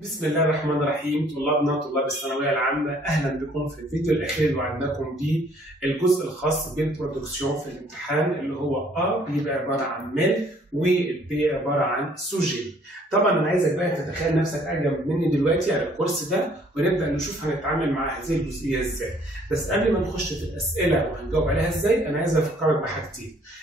بسم الله الرحمن الرحيم. طلابنا طلاب الثانوية العامة أهلا بكم في الفيديو الأخير اللي وعدناكم بيه الجزء الخاص بال production في الامتحان اللي هو A بيبقى عبارة عن mail وال B عبارة عن sujet. طبعا أنا عايزك بقى تتخيل نفسك أجمل مني دلوقتي على الكورس ده ونبدأ نشوف هنتعامل مع هذه الجزئية إزاي. بس قبل ما نخش في الأسئلة وهنجاوب عليها إزاي أنا عايز أفكرك بحاجتين.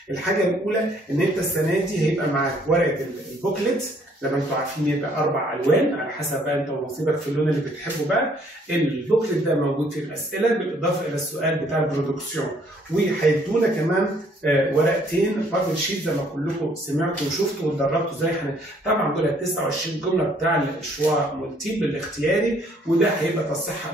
الحاجة الأولى إن أنت السنة دي هيبقى معاك ورقة ال booklet زي ما أنتم عارفين يبقى أربع ألوان على حسب بقى أنت ونصيبك في اللون اللي بتحبه بقى ال booklet ده موجود فيه الأسئلة بالإضافة إلى السؤال بتاع ال production. وهيدونا كمان آه ورقتين bubble sheet زي ما كلكم سمعتوا وشفتوا واتدربتوا إزاي. إحنا طبعا دول 29 جملة بتاع ال choix multiple الاختياري وده هيبقى تصحيح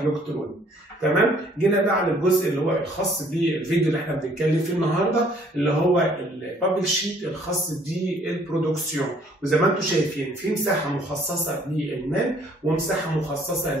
الكتروني تمام؟ جينا بقى على الجزء اللي هو الخاص بالفيديو اللي إحنا بنتكلم فيه النهارده اللي هو ال bubble sheet الخاص بال production وزي ما أنتم شايفين في مساحة مخصصة لل mail ومساحة مخصصة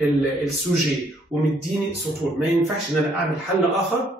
لل sujet ومديني سطور. ما ينفعش إن أنا أعمل حل آخر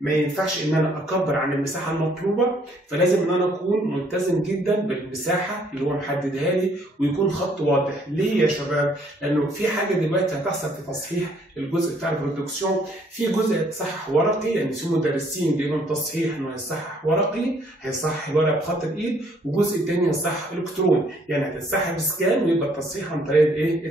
ما ينفعش إن أنا أكبر عن المساحة المطلوبة فلازم إن أنا أكون ملتزم جدا بالمساحة اللي هو محددها لي ويكون خط واضح. ليه يا شباب؟ لأنه في حاجة دلوقتي هتحصل في تصحيح الجزء بتاع ال production. في جزء هيتصحح ورقي يعني في مدرسين بيقولوا تصحيح إنه هيصحح ورقي هيصحح الورقه بخط الإيد وجزء تاني هيصحح الكتروني يعني هتتصحح scan ويبقى التصحيح عن طريق الايه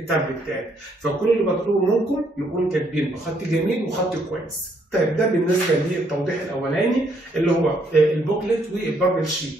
التابلت بتاعي فكل اللي بطلبه منكم نكون كاتبين بخط جميل وخط كويس. طيب ده بالنسبة للتوضيح الأولاني اللي هو ال booklet وال bubble sheet.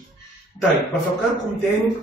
طيب بفكركم تاني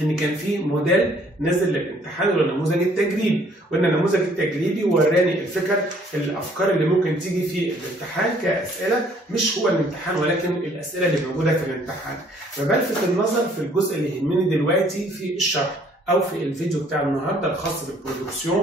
إن كان في موديل نزل للامتحان اللي هو النموذج التجريبي وإن النموذج التجريبي وراني الفكر الأفكار اللي ممكن تيجي في الامتحان كأسئلة مش هو الامتحان ولكن الأسئلة اللي موجودة في الامتحان. فبلفت النظر في الجزء اللي يهمني دلوقتي في الشرح أو في الفيديو بتاع النهارده الخاص بالبرودكسيون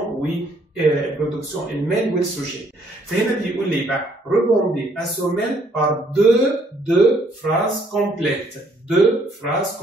و البرودكسيون الميل والسوجي فهنا بيقول لي بقى répondez à ce mail par deux deux phrases complètes deux phrases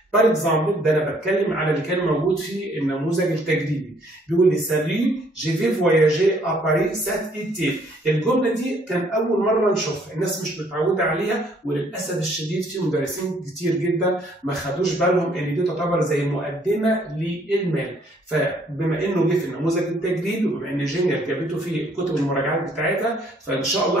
par exemple ده أنا بتكلم على اللي كان موجود في النموذج التجريبي. بيقول لي Salut, je vais voyager à Paris cet été الجملة دي كان أول مرة نشوفها. الناس مش متعودة عليها وللأسف الشديد في مدرسين كتير جدا ما خدوش بالهم إن دي تعتبر زي مقدمة للـ mail. فبما إنه جه في النموذج التجريبي وبما إن جينير جابته في كتب المراجعات بتاعتها فإن شاء الله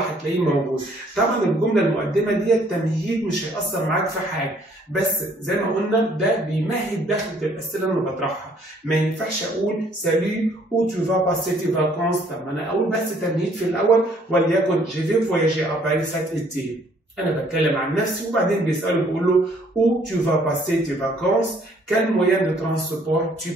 هتلاقيه موجود. طبعا الجملة المقدمة دي التمهيد مش هيأثر معاك في حاجة. بس زي ما قلنا ده بيمهد دخلة الأسئلة اللي بطرحها. ما ينفعش أقول Salut, où tu vas passer tes vacances طب ما أنا أقول بس تمهيد في الأول وليكن je vais voyager à Paris cet été أنا بتكلم عن نفسي وبعدين بيسأله بيقول له où tu vas passer tes vacances, quel moyen de transport tu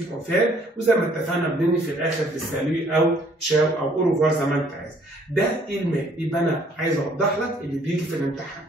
préfères وزي ما اتفقنا بنني في الآخر بالـ salut أو تشاو أو au revoir زي ما أنت عايز ده ال mail يبقى أنا عايز أوضح لك اللي بيجي في الامتحان.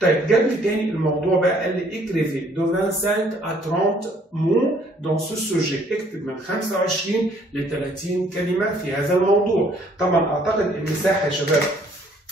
طيب جاب لي تاني الموضوع بقى قال لي écrivez de 25 à 30 mots dans ce sujet اكتب من 25 ل 30 كلمة في هذا الموضوع. طبعا أعتقد المساحه يا شباب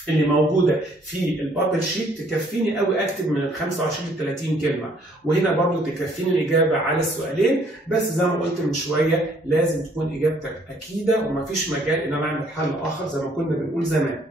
اللي موجودة في ال bubble sheet تكفيني قوي أكتب من ال 25 ل 30 كلمة. وهنا برضو تكفيني الإجابة على السؤالين بس زي ما قلت من شوية لازم تكون إجابتك أكيدة ومفيش مجال إن أنا أعمل حل آخر زي ما كنا بنقول زمان.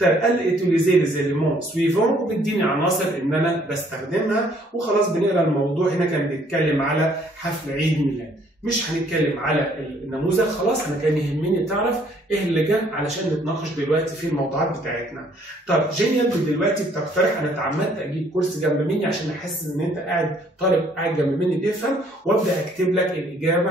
طيب قال لي utilisez les éléments suivants وبيديني عناصر ان أنا بستخدمها وخلاص بنقرأ الموضوع هنا كان بيتكلم على حفل عيد ميلاد مش هنتكلم على النموذج خلاص أنا كان يهمني تعرف إيه اللي جه علشان نتناقش دلوقتي في الموضوعات بتاعتنا. طب جينيال دلوقتي بتقترح أنا اتعمدت أجيب كرسي جنب مني عشان أحس إن أنت قاعد طالب قاعد جنب مني بيفهم وأبدأ أكتب لك الإجابة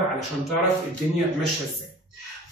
علشان تعرف الدنيا ماشية إزاي.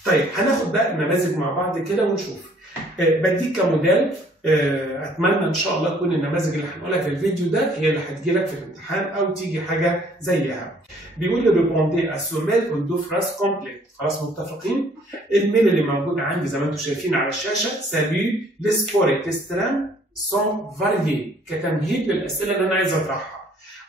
طيب هناخد بقى نماذج مع بعض كده ونشوف. بديك كموديل أتمنى إن شاء الله تكون النماذج اللي هنقولها في الفيديو ده هي اللي هتجي لك في الامتحان أو تيجي حاجة زيها. بيقول لي répondez à ce mail en deux phrases complètes خلاص متفقين؟ ال mail اللي موجود عندي زي ما أنتم شايفين على الشاشة Salut, les sports extrêmes sont variés كتمهيد للأسئلة اللي أنا عايز أطرحها.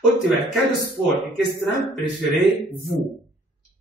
قلت بقى quel sport extrême préférez-vous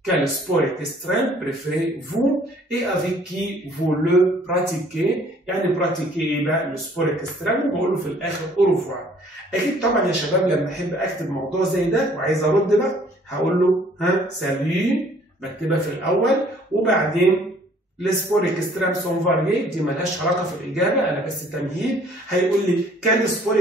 Quel sport extrême préférez-vous et avec qui vous le pratiquez. يعني pratiquer إيه بقى ال sport extrême وبقول له في الآخر au revoir أكيد طبعا يا شباب لما أحب أكتب موضوع زي ده وعايز أرد بقى هقول له ها salut بكتبها في الأول. وبعدين ال sports extrêmes sont variés دي ملهاش علاقة في الإجابة أنا بس تمهيد. هيقول لي quel sport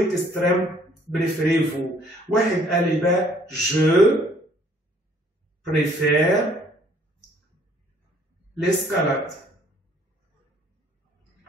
extrême préférez-vous واحد قال لي بقى je préfère l'escalade.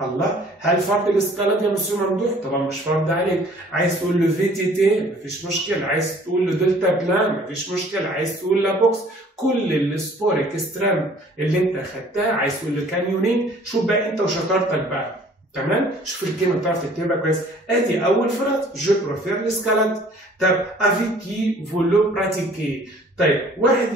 الله هل فرض ال escalade يا مسيو ممدوح؟ طبعا مش فرض عليك، عايز تقول له VTT مفيش مشكلة، عايز تقول له deltaplane مفيش مشكلة، عايز تقول la boxe، كل ال sports extrêmes اللي انت خدتها، عايز تقول له canyoning، شوف بقى انت وشطارتك بقى، تمام؟ شوف الكلمة بتعرف تكتبها كويس، ادي أول فرض je préfère l'escalade، طب avec qui vous le pratiquez، طيب واحد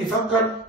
يفكر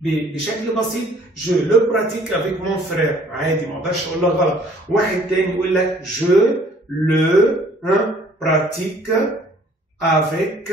بشكل بسيط je le pratique avec mon frère عادي ما أقدرش أقول لك غلط. واحد تاني يقول لك je le pratique avec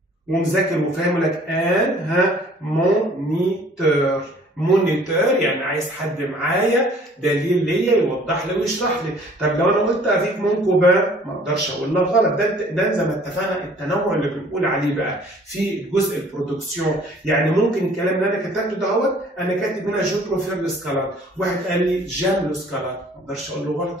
ومذاكر وفاهم لك un ها moniteur moniteur يعني عايز حد معايا دليل ليا يوضح لي ويشرح لي. طب لو أنا قلت avec mon copain ما أقدرش أقول لك غلط. ده ده زي ما اتفقنا التنوع اللي بنقول عليه بقى في جزء ال production. يعني ممكن الكلام اللي أنا كتبته دوت أنا كاتب هنا je préfère l'escalade واحد قال لي j'aime l'escalade ما أقدرش أقول له غلط.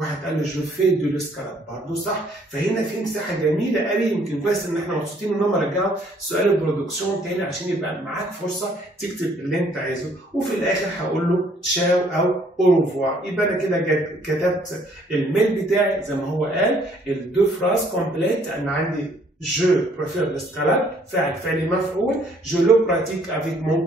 واحد قال لي je fais de l'escalade برضه صح؟ فهنا في مساحة جميلة قوي. يمكن كويس إن إحنا مبسوطين إن هم رجعوا سؤال ال production تاني عشان يبقى معاك فرصة تكتب اللي أنت عايزه. وفي الآخر هقول له تشاو أو au revoir يبقى أنا كده كتبت ال mail بتاعي زي ما هو قال. ال deux phrases complètes. أنا عندي je préfère l'escalade, فعل فعل مفعول, je le pratique avec mon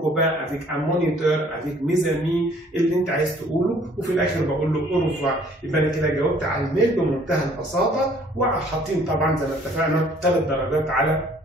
copain, avec un moniteur, avec mes amis, اللي انت عايز تقوله وفي الآخر بقول له au revoir يبقى أنا كده جاوبت على ال mail بمنتهى البساطه وحاطين طبعا زي ما اتفقنا ثلاث درجات على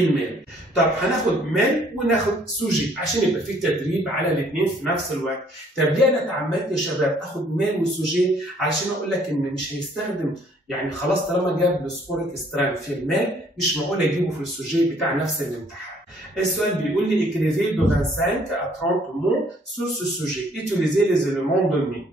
ال mail طب هناخد mail وناخد sujet عشان يبقى في تدريب على الاثنين في نفس الوقت. طب ليه أنا اتعمدت يا شباب آخد mail و sujet عشان أقول لك إن مش هيستخدم؟ يعني خلاص طالما جاب ال sport extrême في ال mail مش معقول يجيبه في ال sujet بتاع نفس الامتحان. السؤال بيقول لي écrivez de 25 à 30 mots sur ce sujet. Utilisez les éléments donnés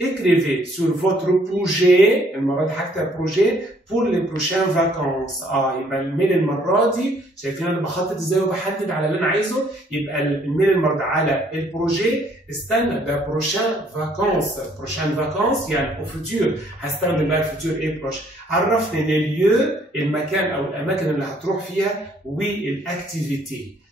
écrivez sur votre projet المره دي هكتب projet pour les prochaines vacances. آه يبقى ال mail المرة دي شايفين أنا بخطط إزاي وبحدد على اللي أنا عايزه. يبقى ال mail المرة دي على ال projet. استنى ده prochaines vacances prochaines vacances يعني au futur هستخدم بقى ال futur إيه بروش عرفني اليو المكان أو الأماكن اللي هتروح فيها وال activités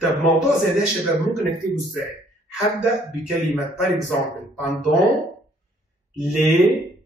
طب موضوع زي ده يا شباب ممكن اكتبه إزاي؟ هبدا بكلمه par exemple pendant les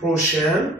prochaines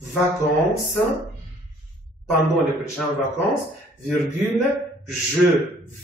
vacances pendant les prochaines vacances virgule je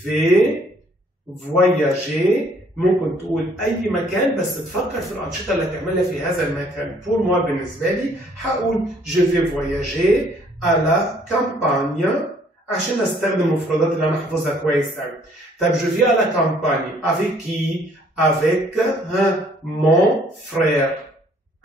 vais voyager ممكن تقول اي مكان بس تفكر في الانشطه اللي هتعملها في هذا المكان pour moi بالنسبة لي هقول je vais voyager à la campagne عشان استخدم المفردات اللي أنا حافظها كويس قوي طب vais à la campagne. Avec qui avec hein, mon frère.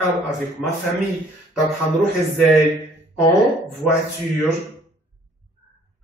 أو avec ma famille. طب هنروح إزاي؟ En voiture.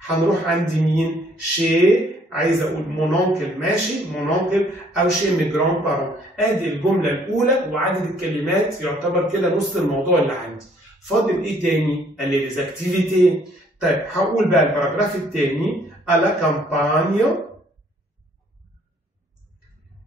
هنروح عند مين؟ Chez عايز أقول mon oncle ماشي؟ mon oncle أو chez mes grands-parents آدي الجملة الأولى وعدد الكلمات يعتبر كده نص الموضوع اللي عندي. فاضل إيه تاني؟ les, les activités طيب هقول بقى ال paragraphe التاني. à la campagne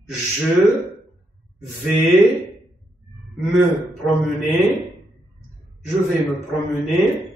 je vais me promener. Je vais me promener.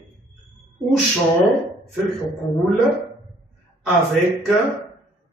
Au champ في الحقول avec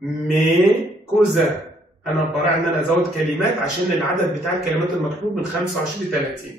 mes cousins. أنا براعي إن أنا أزود كلمات عشان العدد بتاع الكلمات المطلوب من 25 ل 30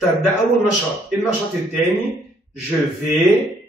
طب ده أول نشاط. النشاط الثاني je vais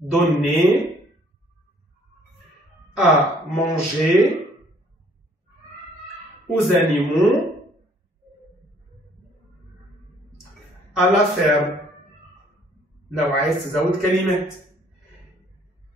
donner à manger aux animaux à la ferme لو عايز تزود كلمات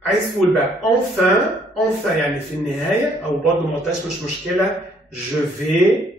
عايز تقول بقى enfin enfin يعني في النهاية أو برضه ما قلتهاش مش مشكلة je vais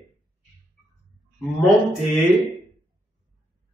monter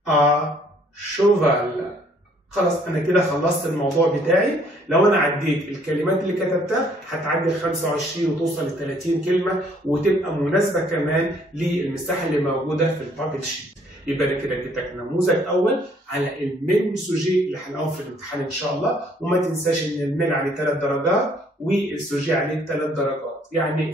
à cheval. خلاص أنا كده خلصت الموضوع بتاعي. لو أنا عديت الكلمات اللي كتبتها هتعدي ال 25 وتوصل ل 30 كلمة وتبقى مناسبة كمان للمساحة اللي موجودة في البابل شيت. يبقى أنا كده اديتك نموذج أول على ال mail وال sujet اللي هنقوم في الامتحان إن شاء الله. وما تنساش إن ال mail عليه ثلاث درجات وال sujet عليه ثلاث درجات. يعني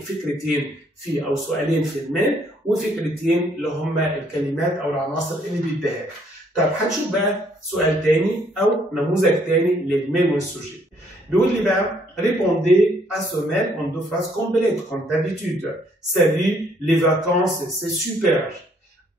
فكرتين في أو سؤالين في ال mail وفكرتين اللي هما الكلمات أو العناصر اللي بيديها. طيب هنشوف بقى سؤال تاني او نموذج تاني للميم والسوجي بيقول لي بقى répondez à ce mail en deux phrases complètes comme d'habitude salut les vacances c'est super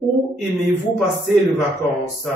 où aimez-vous passer les vacances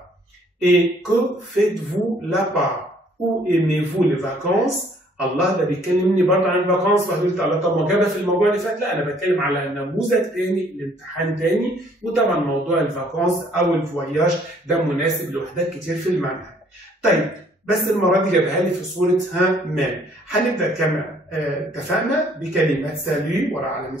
et que faites-vous là-bas où aimez-vous les vacances الله ده بيكلمني برضه عن ال vacances فقلت الله طب ما جابها في الموضوع اللي فات لا أنا بتكلم على نموذج تاني لامتحان تاني وطبعا موضوع ال vacances أو ال voyage ده مناسب لوحدات كتير في المنهج. طيب بس المرة دي جابها لي في صورة ها mail. هنبدأ كما اتفقنا بكلمات salut ورا علامة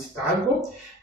التعجب.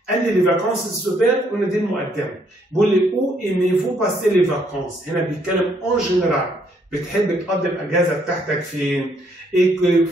قال لي les vacances super قلنا دي المقدمة. بيقول لي où aimez-vous passer les vacances هنا بيتكلم en général بتحب تقضي الأجازة بتاعتك فين؟ Et que,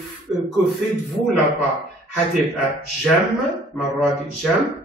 que faites-vous là-bas? هتبقى j'aime مرة دي j'aime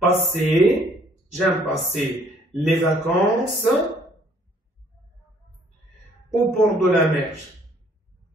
passer j'aime passer les vacances au bord de la mer.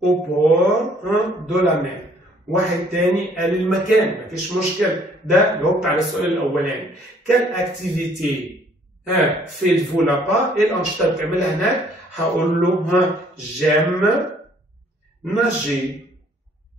Au bord de la mer. واحد تاني قال المكان مفيش مشكلة ده جاوبت على السؤال الأولاني كان activité ها faites-vous là-bas? إيه الأنشطة اللي بتعملها هناك؟ هقول له ها j'aime nager.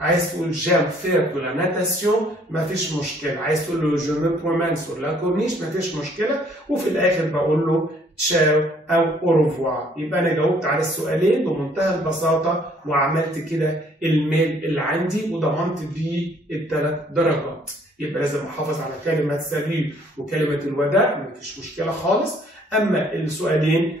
عايز تقول j'aime faire de la natation ما فيش مشكله عايز تقول له je me promène sur la corniche ما فيش مشكله وفي الآخر بقول له تشاو أو au revoir يبقى أنا جاوبت على السؤالين بمنتهى البساطه وعملت كده ال mail اللي عندي وضمنت بيه الثلاث درجات يبقى لازم احافظ على كلمه سلام وكلمه الوداع ما فيش مشكله خالص اما السؤالين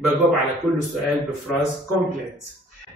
بجاوب على كل سؤال ب phrase complète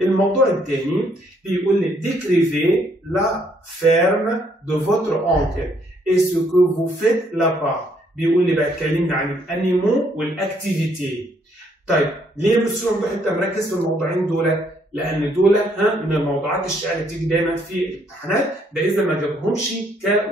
الموضوع الثاني بيقول لي décrivez la ferme de votre oncle et ce que vous faites là-bas. بيقول لي بقى اتكلمنا عن ال animaux وال activités طيب ليه مسيو ممدوح انت مركز في الموضوعين دول؟ لأن دول ها من الموضوعات الشائعه اللي بتيجي دايما في الامتحانات ده إذا ما جابهمش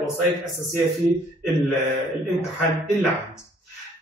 كوسائط أساسية في الامتحان اللي عندي.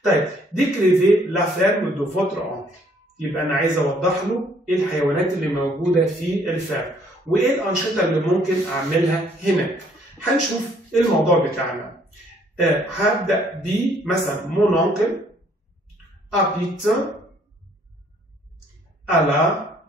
طيب décrivez la ferme de votre oncle. يبقى أنا عايز أوضح له إيه الحيوانات اللي موجودة في الفرق وإيه الأنشطة اللي ممكن أعملها هناك. هنشوف الموضوع بتاعنا. آه هبدأ ب مثلا مون اونكل habite à la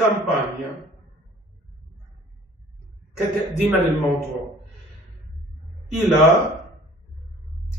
campagne. كتقديما للموضوع. إلى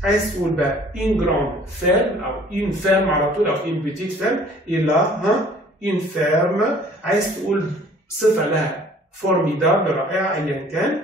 عايز تقول بقى une grande ferme أو une ferme على طول أو petite ferme il a hein, une ferme عايز تقول صفة لها formidable رائعة أيا كان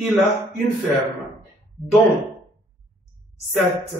a une ferme dans cette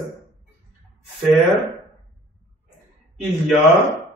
ferme il y a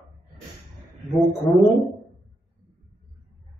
beaucoup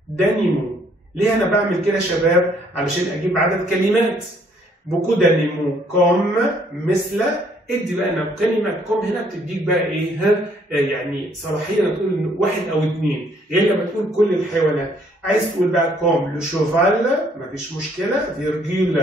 d'animaux ليه أنا بعمل كده يا شباب؟ علشان أجيب عدد كلمات beaucoup d'animaux comme مثل ادي بقى أنا كلمه comme هنا بتديك بقى إيه يعني صلاحيه تقول واحد أو اثنين غير لما تقول كل الحيوانات عايز تقول بقى comme le cheval مفيش مشكله virgule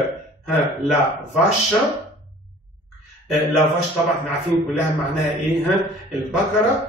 ها la vache la vache طبعا إحنا عارفين كلها معناها إيه البقره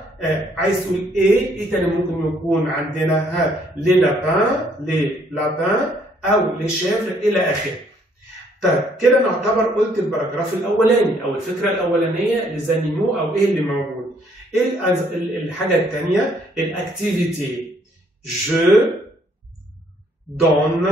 عايز تقول إيه إيه تاني ممكن يكون عندنا ها les lapins les lapins أو لي إلى اخره طيب كده نعتبر قلت ال paragraphe الأولاني أو الفكرة الأولانية les animaux أو إيه اللي موجود. إيه الحاجة الثانية ال activités. je donne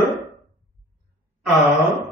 à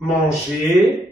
manger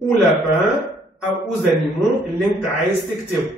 au lapin أو aux animaux اللي أنت عايز تكتبه.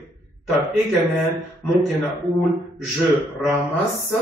طب إيه كمان؟ ممكن أقول je ramasse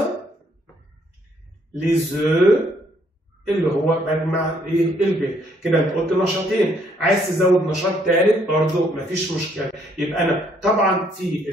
les œufs اللي هو بجمع إيه؟ البيت كده أنت قلت نشاطين. عايز تزود نشاط ثالث برضه مفيش مشكلة. يبقى أنا طبعا في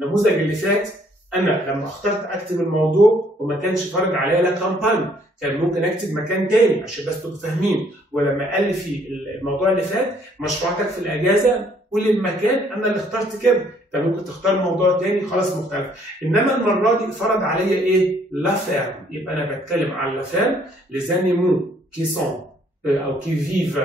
النموذج اللي فات أنا لما اخترت أكتب الموضوع وما كانش فارض عليا لا كامباني كان ممكن أكتب مكان تاني عشان بس تبقوا فاهمين. ولما قال في الموضوع اللي فات مشروعاتك في الأجازة قول المكان أنا اللي اخترت كده. أنت ممكن تختار موضوع تاني خلاص مختلف. إنما المرة دي فرض عليا إيه؟ la ferme يبقى أنا بتكلم عن la ferme animaux qui sont أو vivent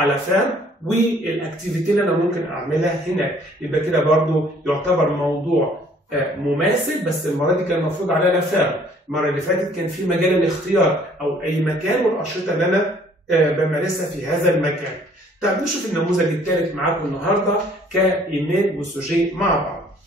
à la ferme وال activités اللي أنا ممكن أعملها هناك. يبقى كده برضو يعتبر موضوع مماثل بس المرة دي كان المفروض la ferme المرة اللي فاتت كان في مجال الاختيار أو أي مكان والأنشطة اللي أنا بمارسها في هذا المكان. طيب نشوف النموذج الثالث معاكم النهارده كإيميل وسوجي مع بعض.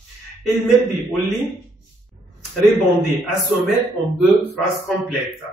الميل بيقول لي répondez à ce mail en deux phrases complètes.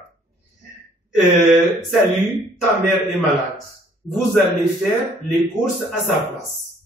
euh, salut ta mère vous allez faire les courses à sa place.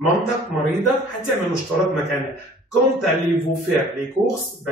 مامتك مريضة هتعمل مشتريات مكانها. Quand allez-vous faire les courses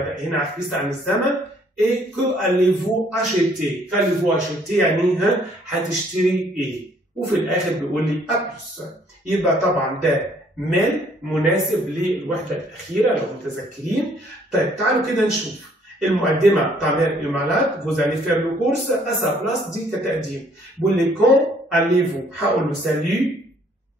et que allez-vous acheter? Qu'allez-vous acheter يعني ها هتشتري إيه وفي الآخر بيقول لي à plus يبقى طبعا ده mail مناسب للوحده الاخيره لو متذكرين طيب تعالوا كده نشوف المقدمه بتاع mère malade vous allez faire les courses à sa place دي كتقديم بيقول لي quand allez-vous? هقول له salut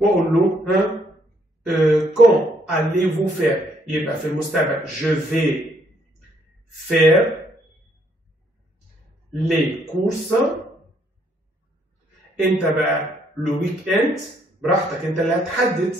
واقول له ها euh, quand allez-vous faire? يبقى في المستقبل je vais faire les courses. انت بقى le week-end براحتك انت اللي هتحدد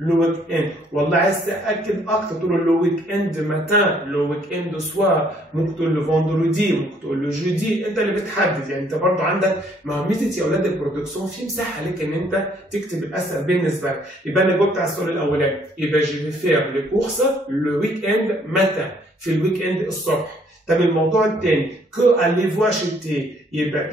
le week-end والله عايز تاكد أكتر تقول له le week-end matin le week-end soir ممكن تقول له vendredi ممكن تقول له jeudi انت اللي بتحدد يعني انت برضه عندك ما ميزه يا أولاد ال production في مساحه لك ان انت تكتب الاسهل بالنسبة لك يبقى أنا جاوبت على السؤال الاولاني يبقى vais faire les courses le week-end matin في ال week-end الصبح طب الموضوع الثاني que allez-vous acheter? يبقى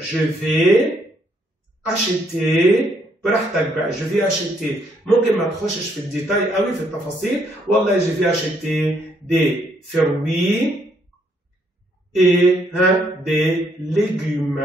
je vais acheter براحتك بقى. Je vais acheter ممكن ما تخشش في الديتاي قوي في التفاصيل. والله je vais acheter des fruits et hein, des légumes.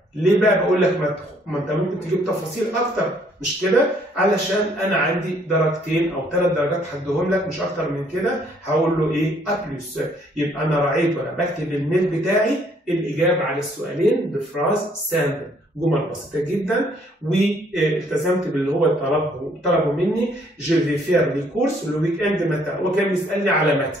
ليه بقى بقول لك ما. ما انت ممكن تجيب تفاصيل أكتر؟ مش كده؟ علشان أنا عندي درجتين أو ثلاث درجات هديهم لك مش أكتر من كده. هقول له إيه؟ à plus يبقى أنا راعيت وأنا بكتب ال mail بتاعي. الإجابة على السؤالين ب phrases simples جمل بسيطة جدا والتزمت باللي هو طلبه طلبه مني. je vais faire les courses le week-end matin هو كان بيسألني على متى.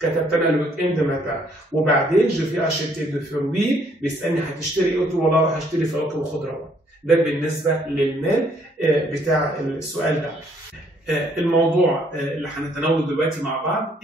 كتبت أنا ال week-end matin وبعدين je vais acheter des fruits بيسألني هتشتري إيه؟ قلت له والله هشتري فواكه وخضروات ده بالنسبة لل mail بتاع السؤال ده. الموضوع اللي هنتناوله دلوقتي مع بعض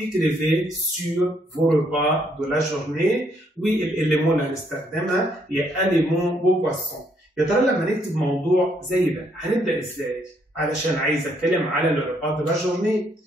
vos repas de la journée. والإليمون اللي هنستخدمها هي أليمون وبواسون يا ترى لما نكتب موضوع زي ده هنبدأ إزاي؟ علشان عايز أتكلم على de la journée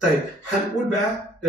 طيب هنقول بقى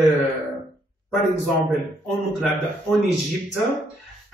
par exemple ممكن أبدأ en Égypte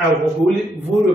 أو بقول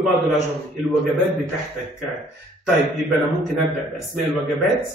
repas de la journée الوجبات بتاعتك طيب يبقى أنا ممكن أبدأ بأسماء الوجبات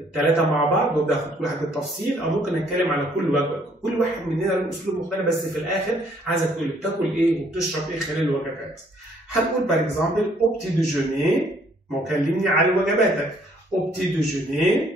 الثلاثة مع بعض وأبدأ أخد كل حاجة بالتفصيل أو ممكن أتكلم على كل وجبة، كل واحد مننا له أسلوب مختلف بس في الآخر عايزك تقول بتاكل إيه وبتشرب إيه خلال الوجبات. هنقول par exemple au petit déjeuner ما كلمني على وجباتك. au petit déjeuner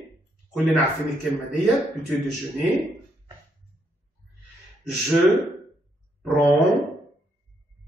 كلنا عارفين الكلمة ديت petit déjeuner je prends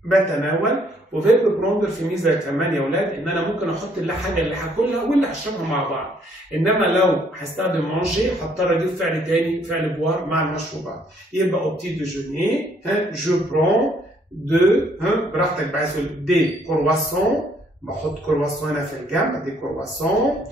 بتناول و verbe prendre في ميزه كمان يا أولاد إن أنا ممكن أحط الحاجة اللي هاكلها واللي هشربها مع بعض إنما لو هستخدم manger هضطر أجيب فعل تاني فعل boire مع المشروبات يبقى au petit déjeuner ها je prends du ها براحتك بقى تقول des croissants بحط كرواسون هنا في الجنب des croissants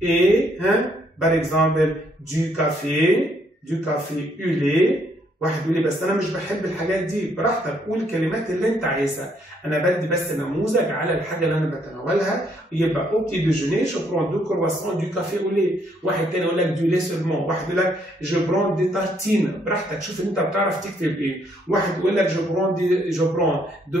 et ها par exemple du café du café au lait واحد يقول لي بس أنا مش بحب الحاجات دي براحتك قول الكلمات اللي أنت عايزها. أنا بدي بس نموذج على الحاجة اللي أنا بتناولها يبقى au petit déjeuner je prends du croissant du café au lait واحد تاني يقول لك du lait seulement واحد يقول لك je prends des tartines براحتك شوف أنت بتعرف تكتب إيه. واحد يقول لك je prends des je prends du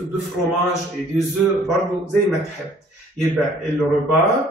du fromage des œufs برضه زي ما تحب. يبقى ال repas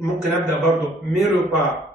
ممكن أبدأ برضه mes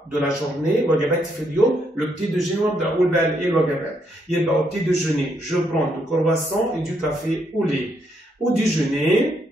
de la journée وجباتي في اليوم le petit déjeuner وابدا أقول بقى إيه الوجبات يبقى au petit déjeuner je prends du croissant et du café au lait au déjeuner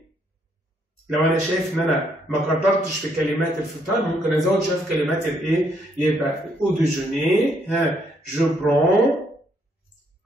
لو أنا شايف ان أنا ما كترتش في كلمات الفطار ممكن ازود شوية في كلمات الايه يبقى au déjeuner ها je prends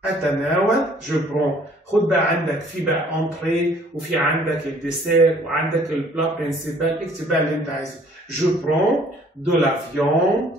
اتناول je prends خد بقى عندك في بقى entrée وفي عندك ال dessert وعندك ال plat principal اكتب بقى اللي انت عايزه je prends de la viande,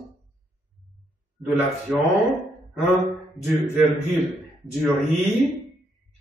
de la viande, hein, du virgule du riz,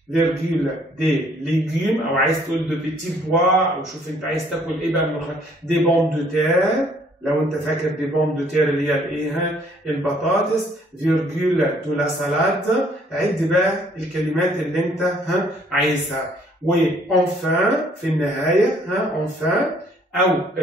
virgule des légumes, أو عايز تقول de petits pois أو شوف أنت عايز تاكل إيه بقى من des pommes de terre, لو انت فاكر des pommes de terre اللي هي الايه البطاطس virgule de la salade عد بقى الكلمات اللي انت ها عايزها و enfin في النهايه ها enfin أو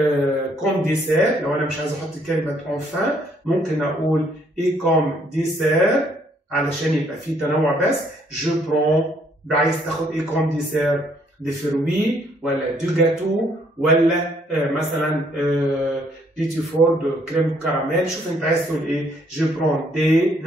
comme dessert لو أنا مش عايز أحط كلمة enfin ممكن أقول et comme dessert علشان يبقى في تنوع بس. je prends عايز تاخد إيه comme dessert des fruits ولا du gâteau ولا آه مثلا آه petit four du crème caramel شوف أنت عايز تقول إيه. je prends des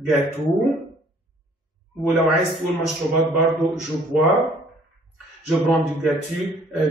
gâteaux ولو عايز تقول مشروبات برضو je bois je prends du gâteau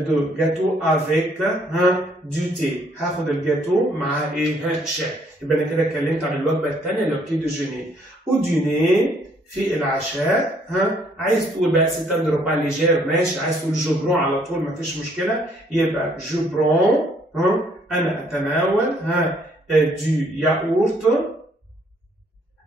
de gâteau avec hein, du thé. هاخد الجاتو مع إيه ها شاي يبقى أنا كده اتكلمت عن الوجبه الثانية اللي petit déjeuner و dîner في العشاء ها عايز تقول بقى c'est un repas léger ماشي عايز تقول je prends على طول ما فيش مشكله يبقى je prends ها أنا اتناول ها du yaourt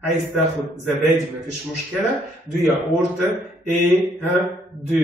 عايز تاخد زبادي ما فيش مشكله du yaourt إيه ها du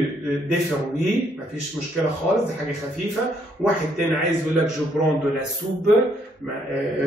des fruits ما فيش مشكلة خالص دي حاجة خفيفة. واحد تاني عايز يقول لك je prends de la soupe.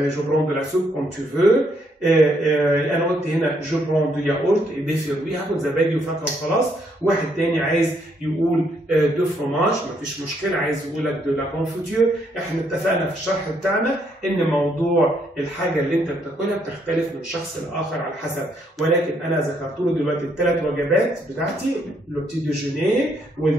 je prends de la soupe comme tu veux أنا قلت هنا je prends du yaourt des fruits هاخد زبادي وفاكهه وخلاص. واحد تاني عايز يقول du fromage ما فيش مشكلة عايز يقول لك de la confiture إحنا اتفقنا في الشرح بتاعنا إن موضوع الحاجة اللي أنت بتاكلها بتختلف من شخص لآخر على حسب. ولكن أنا ذكرت له دلوقتي الثلاث وجبات بتاعتي le petit déjeuner وال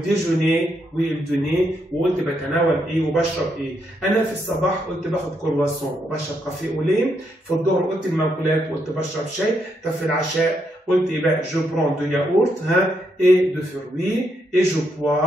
déjeuner وال dîner وقلت بتناول إيه وبشرب إيه. أنا في الصباح قلت باخد كرواسون وبشرب café au lait في الظهر قلت المأكولات قلت بشرب شاي. طب في العشاء قلت إيه بقى je prends du yaourt ها et des fruits et je bois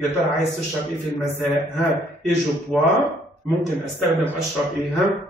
يا ترى عايز تشرب إيه في المساء؟ ها et je bois ممكن أستخدم أشرب إيه؟ ها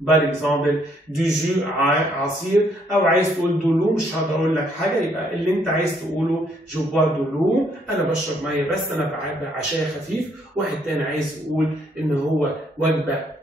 par exemple du jus عصير أو عايز تقول de l'eau مش هقدر أقول لك حاجة. يبقى اللي أنت عايز تقوله je bois de l'eau أنا بشرب مية بس أنا عشاء خفيف. واحد تاني عايز يقول إن هو وجبة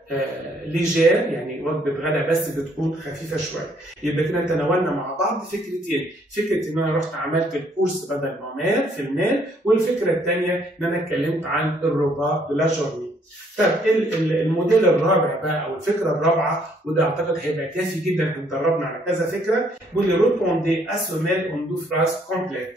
léger يعني وجبه غدا بس بتكون خفيفة شوية. يبقى كده تناولنا مع بعض فكرتين. فكرة إن أنا رحت عملت الكورس بدل ما في المول والفكرة الثانية إن أنا اتكلمت عن ال repas de la journée طب الموديل الرابع بقى أو الفكرة الرابعة وده أعتقد هيبقى كافي جدا إحنا اتدربنا على كذا فكرة بيقول لي répondez à ce mail en deux phrases complètes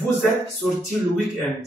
vous êtes sorti le week-end.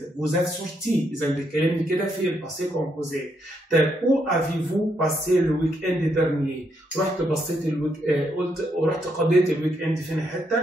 اذا بيتكلمني كده في ال passé composé طب où avez-vous passé le week-end dernier رحت بصيت ال week قلت ورحت قضيت ال week-end فين حتة؟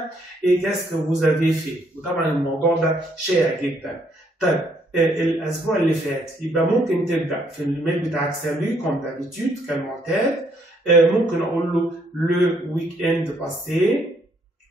et qu'est-ce que vous avez fait وطبعا الموضوع ده شائع جدا. طيب الأسبوع اللي فات. يبقى ممكن تبدأ في ال mail بتاعك salut comme d'habitude كالمعتاد. ممكن أقول له le week-end passé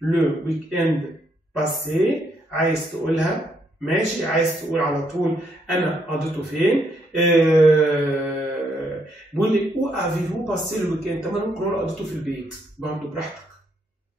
le week-end passé عايز تقولها؟ ماشي. عايز تقول على طول أنا قضيته فين؟ أه بيقول لي où avez-vous passé le week-end طب أنا ممكن أقول قضيته في البيت. برضه براحتك.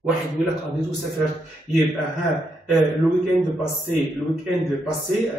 واحد يقول لك قضيته سافرت يبقى ها le week-end passé, le week-end passé,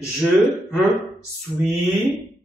je hein, suis,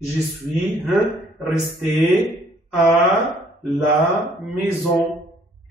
je suis hein, resté à la maison.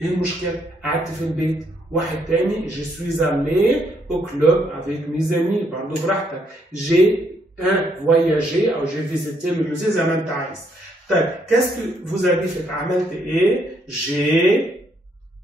ايه المشكلة؟ قعدت في البيت. واحد تاني je suis allé au club avec mes amis برضه براحتك. j'ai hein, voyagé او j'ai visité le musée زي ما انت عايز. طيب qu'est-ce que vous avez fait؟ عملت ايه؟ j'ai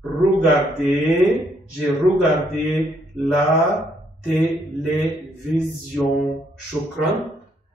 regardé j'ai regardé la télévision. Shukran.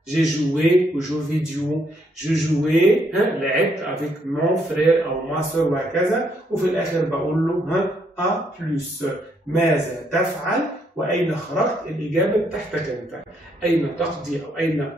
J'ai joué aux jeux vidéo. Je jouais hein, لعبت avec mon frère أو ma soeur وهكذا وفي الآخر بقول له hein, A plus ماذا تفعل وأين خرجت الإجابة بتاعتك أنت أين تقضي أو أين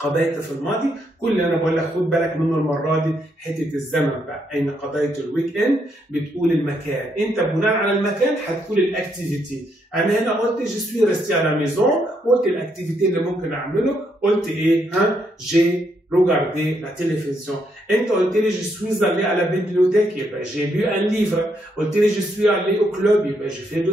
قضيت في الماضي. كل اللي أنا بقول لك خد بالك منه المرة دي حتة الزمن بقى. أين قضيت الويك اند بتقول المكان. أنت بناء على المكان هتقول ال activité أنا هنا قلت je suis resté à la maison قلت ال activité اللي ممكن أعمله. قلت إيه؟ ها؟ j'ai regardé la télévision أنت قلت لي je suis à la bibliothèque. يبقى j'ai lu un livre قلت لي je suis allé au club. يبقى j'ai fait du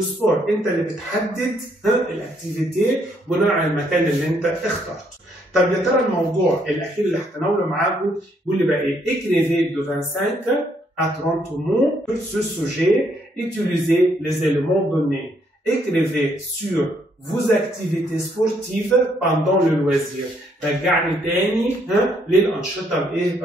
sport أنت اللي بتحدد ها؟ ال activité بناء على المكان اللي أنت اخترته. طب يا ترى الموضوع الأخير اللي هتناوله معاكم بيقول لي بقى إيه؟ écrivez de 25 à 30 mots sur ce sujet utilisez les éléments donnés. Écrivez sur vos activités sportives pendant le loisir. رجعني تاني ها للأنشطة الايه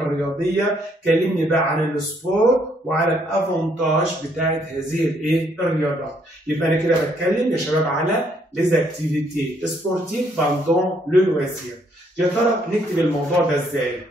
الرياضيه كلمني بقى عن ال sport وعلى ال avantages بتاعت هذه الايه الرياضات يبقى أنا كده بتكلم يا شباب على les activités sportives pendant le loisir. يا ترى نكتب الموضوع ده إزاي؟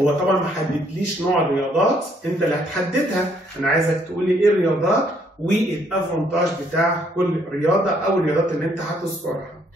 هو طبعا ما حددليش نوع الرياضات أنت اللي هتحددها. أنا عايزك تقول لي إيه الرياضات وال avantages بتاع كل رياضة أو الرياضات اللي أنت هتذكرها.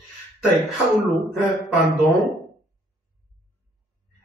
طيب هقول له pendant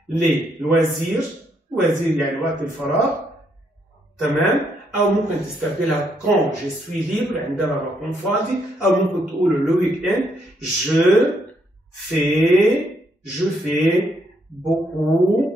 les loisirs loisirs يعني وقت الفراغ. تمام؟ أو ممكن تستبدلها quand je suis libre عندما بكون فاضي. أو ممكن تقول le week-end je fais je fais beaucoup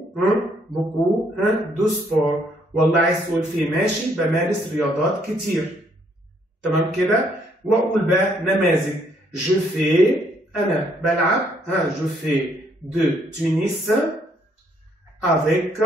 beaucoup de sport والله عايز تقول في ماشي بمارس رياضات كتير تمام كده واقول بقى نماذج je fais أنا بلعب ها je fais du tennis avec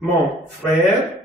mon frère.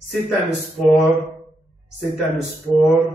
C'est un sport c'est un sport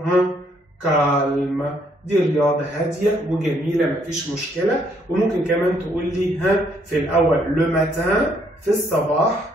calme. دي رياضة هادية وجميلة مفيش مشكلة. وممكن كمان تقول لي ها في الأول le matin في الصباح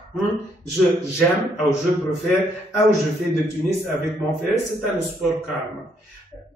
j'aime أو je préfère أو je fais du tennis avec mon frère c'est un sport calme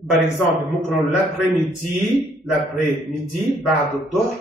par exemple ممكن نقول l'après-midi l'après-midi بعد الظهر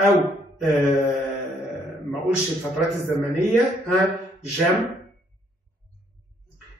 أو آه، ما أقولش الفترات الزمنية ها j'aime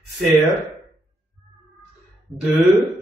faire de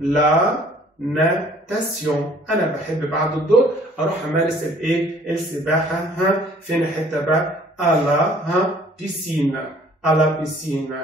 la natation. أنا بحب بعد الظهر أروح أمارس الايه السباحة. ها فين حتة بقى؟ à la ها piscine à la piscine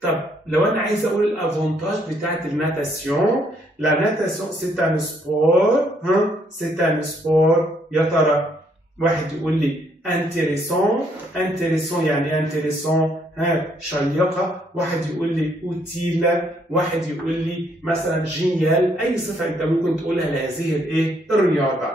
طب لو أنا عايز أقول ال avantages بتاعت ال natation la natation c'est un sport ها c'est un sport يا ترى واحد يقول لي intéressant intéressant يعني intéressant ها شيقة. واحد يقول لي utile واحد يقول لي مثلا génial. أي صفة أنت ممكن تقولها لهذه الإيه؟ الرياضة.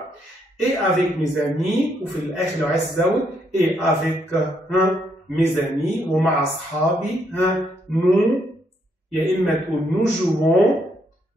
et avec mes amis وفي الآخر لو عايز تزود et avec ها mes amis ومع أصحابي ها nous يا إما تقول nous jouons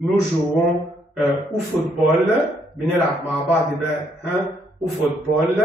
nous jouons au football بنلعب مع بعض بقى ها au football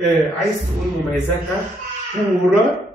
آه عايز تقول مميزاتها؟ pour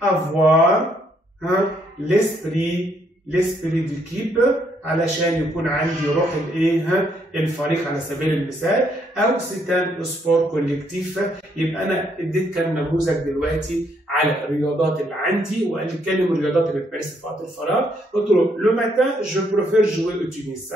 avoir ها l'esprit l'esprit d'équipe علشان يكون عندي روح الايه الفريق على سبيل المثال أو c'est un sport collectif يبقى أنا اديت كام نموذج دلوقتي على الرياضات اللي عندي وقال لي الرياضات اللي بتمارسها في وقت الفراغ. قلت له le matin je préfère jouer au tennis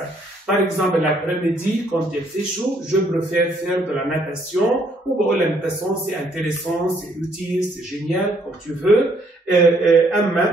par exemple l'après-midi quand il fait chaud je préfère faire de la natation وبقول la natation c'est intéressant c'est utile c'est génial quand tu veux اما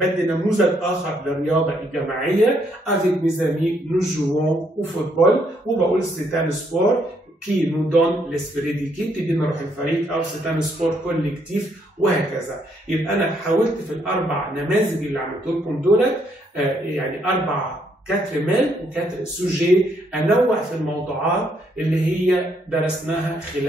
بدي نموذج آخر للرياضة الجماعيه avec mes amis nous jouons au football وبقول c'est un sport qui nous donne l'esprit d'équipe تدينا روح الفريق c'est un sport collectif وهكذا. يبقى أنا حاولت في الأربع نماذج اللي عملت لكم دولت يعني أربع quatre mails و quatre sujets انوع في الموضوعات اللي هي درسناها خلال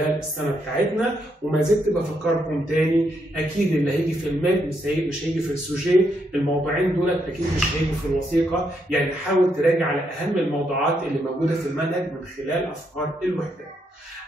السنة بتاعتنا وما زلت بفكركم تاني. أكيد اللي هيجي في ال mail مش هيجي مش هيجي في ال sujet الموضوعين دولت أكيد مش هيجوا في الوثيقة. يعني حاول تراجع على أهم الموضوعات اللي موجودة في المنهج من خلال أفكار الوحدات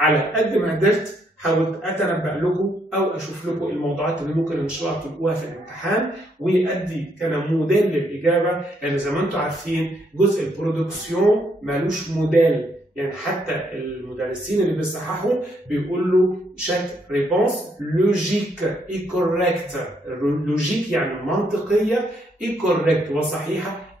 على قد ما قدرت حاولت أتنبأ لكم أو أشوف لكم الموضوعات اللي ممكن إن شاء الله تبقوها في الامتحان وادي كنموذج للإجابة يعني زي ما أنتم عارفين جزء ال production مالوش موديل. يعني حتى المدرسين اللي بيصححوا بيقولوا chaque réponse logique et correcte logique يعني منطقية et correcte وصحيحة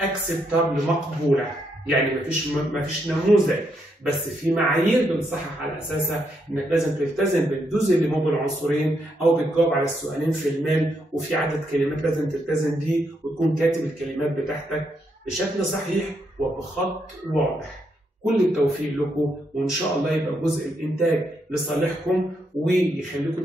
acceptable مقبولة. يعني مفيش مفيش نموذج بس في معايير بنصحح على أساسها إنك لازم تلتزم بالجزء اللي مو بالعنصرين أو بتجاوب على السؤالين في الميل وفي عدد كلمات لازم تلتزم بيه وتكون كاتب الكلمات بتاعتك بشكل صحيح وبخط واضح. كل التوفيق لكم وإن شاء الله يبقى جزء الإنتاج لصالحكم ويخليكم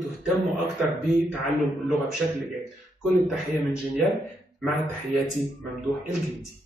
تهتموا أكتر بتعلم اللغة بشكل جيد. كل التحية من جنيال مع تحياتي ممدوح الجندي.